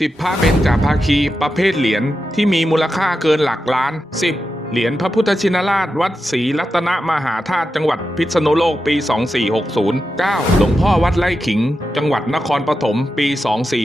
10 พระเบญจภาคีประเภทเหรียญที่มีมูลค่าเกินหลักล้าน 10 เหรียญพระพุทธชินราชวัดศรีรัตนมหาธาตุจังหวัดพิษณุโลกปี 2460 9 หลวงพ่อวัดไร่ขิง จังหวัดนครปฐมปี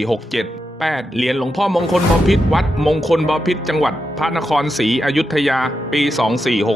2467 8 เหรียญหลวงพ่อมงคลบพิตรวัดมงคลบพิตรจังหวัดพระนครศรีอยุธยาปี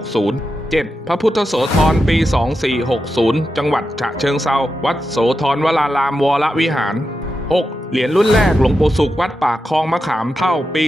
2460 7. พระพุทธโสธรปี 2460 จังหวัดฉะเชิงเซาวัดโสธรวรารามวรวิหาร 6. เหรียญรุ่นแรกหลวงปู่สุขวัดปากคลองมะขามเท่าปี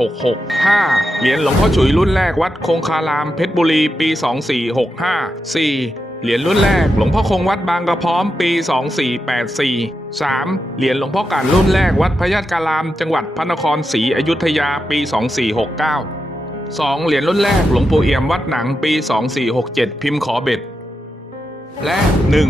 2466 5. เหรียญหลวงพ่อฉุยรุ่นแรกวัดคงคารามเพชรบุรีปี 2465 4. เหรียญรุ่นแรกหลวงพ่อคงวัดบางกระพร้อมปี 2484 3. เหรียญหลวงพ่อการรุ่นแรกวัดพยัคฆาราม จังหวัดพระนครศรีอยุธยาปี 2469 2. เหรียญรุ่นแรกหลวงปู่เอี่ยมวัดหนังปี 2467 พิมพ์ขอเบ็ด และ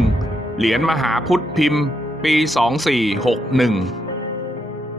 1. เหรียญมหาพุทธพิมพ์ ปี 2461